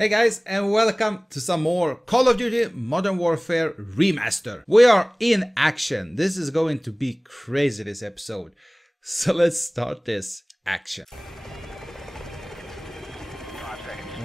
Hey guys and welcome to some more Call of Duty Modern Warfare Remaster. We are in action. This is going to be crazy this episode. So let's start this action.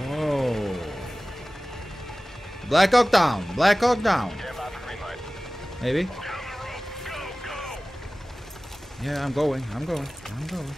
Whoa. Black Hawk down. Black Hawk down. Maybe. Yeah, I'm going. I'm going. I'm going.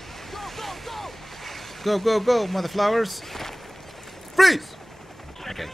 Go, go, go, mother flowers. Freeze! Okay.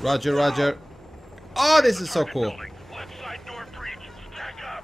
Roger, roger. Oh, this is so cool.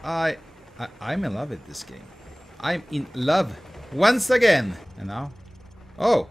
I, I, I'm in love with this game. I'm in love once again. And now, oh,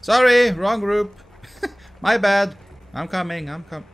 sorry, wrong group. My bad. I'm coming. I'm coming.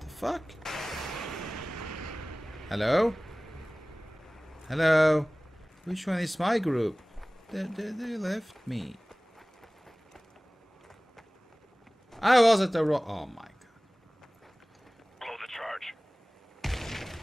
The fuck? Hello? Hello? Which one is my group? They, they, they left me. I was at the wrong. Oh my god. Blow the charge.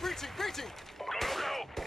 Breaching, breaching! Go, go, go!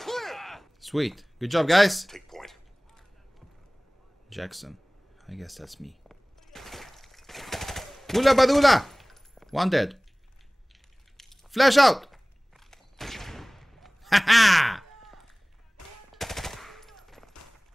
Clear! Sweet. Good job, guys. Take point. Jackson. I guess that's me. Hula badula! One dead. Flash out! Haha!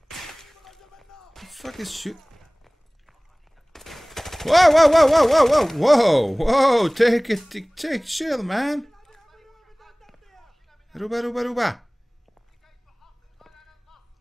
The fuck is shoot? Whoa, whoa, whoa, whoa, whoa, whoa, whoa, whoa! Take it, take, take, chill, man. Ruba, ruba, ruba.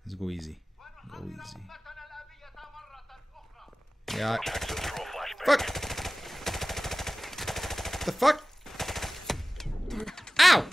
Let's go easy. Go easy. Yeah. Fuck! The fuck? Ow!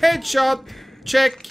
Headshot! Check!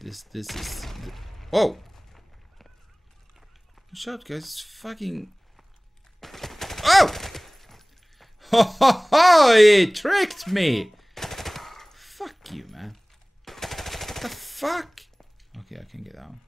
This, this is... Oh! Shot, guys. It's fucking... Oh! Ho ho ho! He tricked me! Fuck you, man. What the fuck? Okay, I can get down.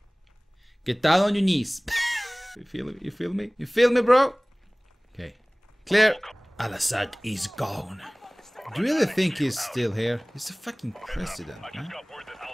Get down on your knees. you feel? You feel me? You feel me, bro? Okay. Clear. Al-Assad is gone. Do you really think he's still here? He's the fucking president, man.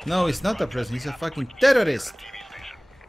No, he's not a president. He's a fucking terrorist.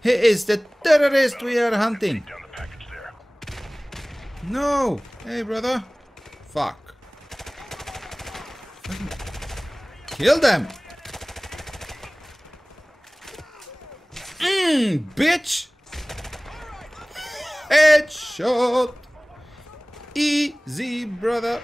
He is the terrorist we are hunting. down the package there. No. Hey, brother. Fuck. Kill them. Mmm, bitch. Headshot. Easy, brother.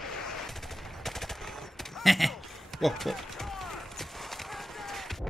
whoa, whoa.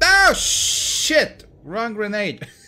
Oh, shit. Wrong grenade.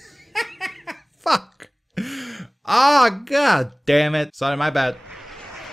Ah, god damn it. Sorry, my bad.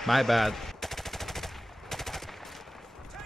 My bad.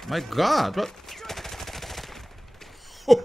My god, what? Oh.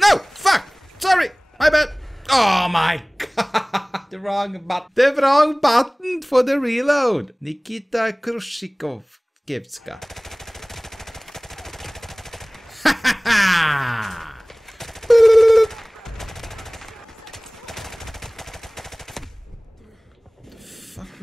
No, fuck. Sorry, my bad. Oh my god, the wrong button. The wrong button for the reload. Nikita Khrushchev. Kevska. fuck,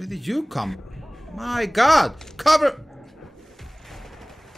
where did you come? My god! Cover!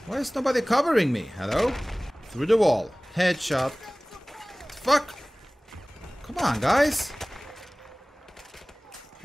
Why is nobody covering me? Hello? Through the wall. Headshot. Fuck! Come on, guys!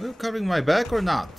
Are you covering my back or not?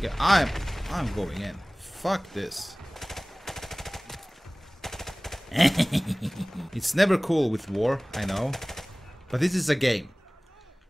Yeah, I'm... I'm going in. Fuck this. it's never cool with war, I know. But this is a game.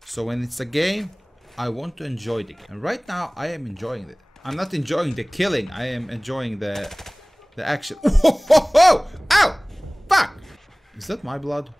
So when it's a game, I want to enjoy the game. And right now, I am enjoying it. I'm not enjoying the killing. I am enjoying the the action. Whoa! Ow! Fuck! Is that my blood?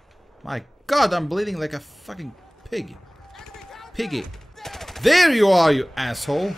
My god, I'm bleeding like a fucking pig. Piggy. There you are, you asshole.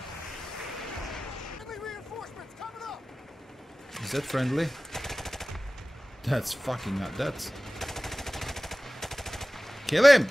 Is that friendly? That's fucking not. That's. Kill him!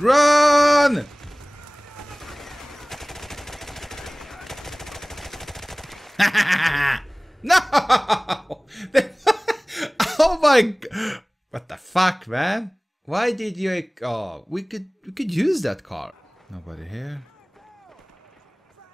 Run! no! oh my. What the fuck, man? Why did you? Oh, we could we could use that car. Nobody here.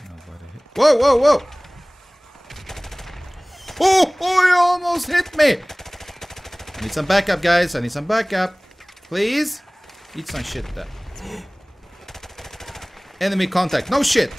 Nobody here. Whoa, whoa, whoa! Oh, oh, You almost hit me! I need some backup, guys. I need some backup. Please? Eat some shit there. Enemy contact. No shit!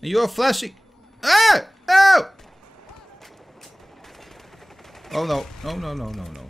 You're flashing. Ah! Oh! Oh no. No, no, no, no, no.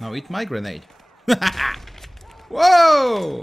Now eat my grenade. Whoa!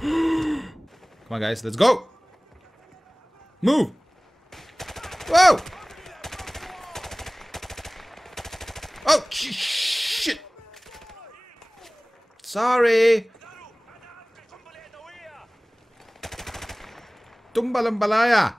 Come on, guys, let's go! Move! Whoa! Oh, sh- shit! Sorry! Tumbalambalaya!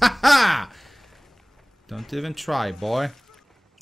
Haha! Don't even try, boy.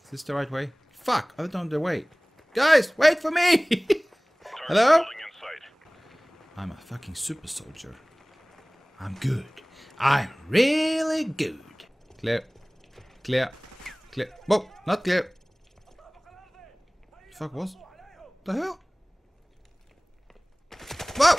Is this the right way? Fuck, I don't know the way. Guys, wait for me! Hello? Building in sight. I'm a fucking super soldier. I'm good. I'm really good. Clear. Clear. Clear. Whoa, not clear. Fuck was? The hell? Whoa!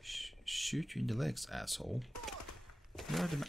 Sh- shoot you in the legs, asshole. Where are the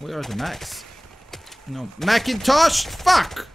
Where are the Macs? No, Macintosh! Fuck!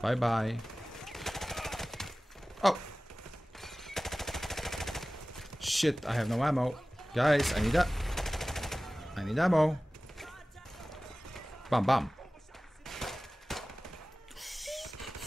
Bye bye. Oh. Shit, I have no ammo. Guys, I need that. I need ammo. Bam, bam.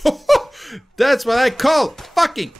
That's what I call fucking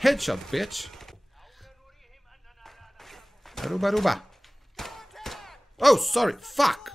headshot, bitch. Aruba, aruba. Oh, sorry. Fuck.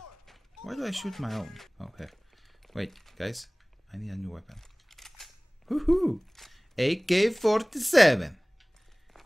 Why do I shoot my own? Oh, okay. Wait, guys. I need a new weapon. Woohoo! AK-47.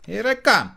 Here I come.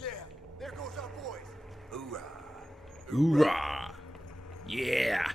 Yeah, there goes our boys. Hoorah! Yeah!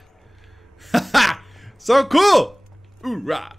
Haha! so cool! Hoorah!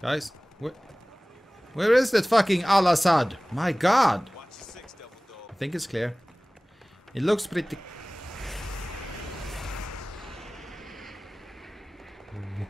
Guys, where, where is that fucking Al Assad? My god! I think it's clear. It looks pretty.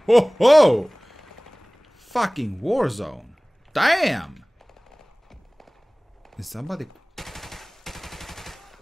Whoa! -ho! Fucking war zone. Damn! Is somebody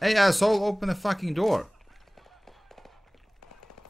Hey asshole, open the fucking door.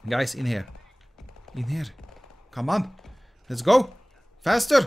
Guys, in here. In here. Come on. Let's go. Faster. I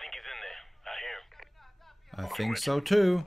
think he's in there. I hear him. I think so too.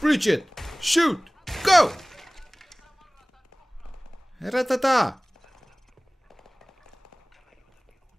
Breach it. Shoot. Go. Ratata.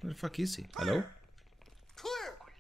Where the fuck is he? Hello? Clear! Ah, crap. Route clear!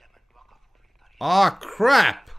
Here! It's on a loop. crap!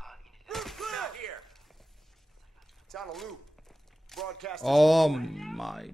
Oh my.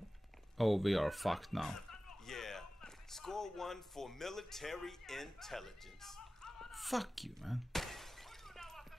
Oh, we are fucked now. Yeah. Score one for military intelligence. Fuck you, man.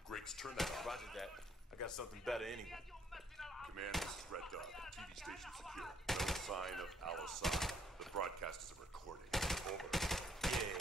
Griggs, turn that off. Roger that. I got something better anyway. Command, this is Red Dog. TV station secure. No sign of Al Assad. The broadcast is a recording. Over. Yeah.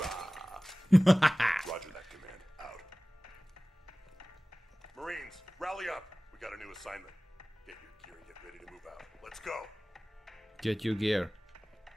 Hoorah. Roger that, Command. Out. Marines, rally up. We got a new assignment. Get your gear and get ready to move out. Let's go. Get your gear.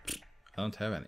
I don't have any.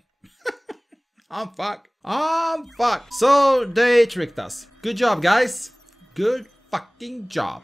I'm fucked. I'm fucked. So they tricked us. Good job, guys. Good fucking job.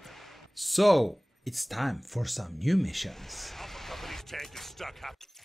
So it's time for some new missions.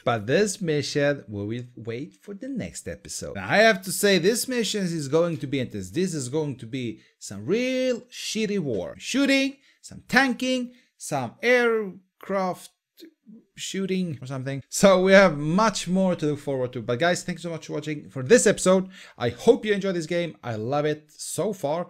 But this mission we will wait for the next episode. Now, I have to say this mission is going to be intense. This is going to be some real shitty war. Shooting, some tanking, some aircraft shooting or something. So we have much more to look forward to. But guys, thanks so much for watching for this episode. I hope you enjoyed this game. I love it so far.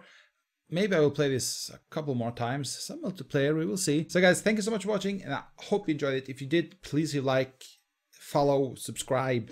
Maybe I will play this a couple more times. Some multiplayer, we will see. So guys, thank you so much for watching and I hope you enjoyed it. If you did, please leave like, follow, subscribe,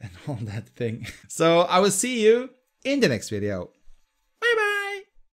and all that thing. So I will see you in the next video.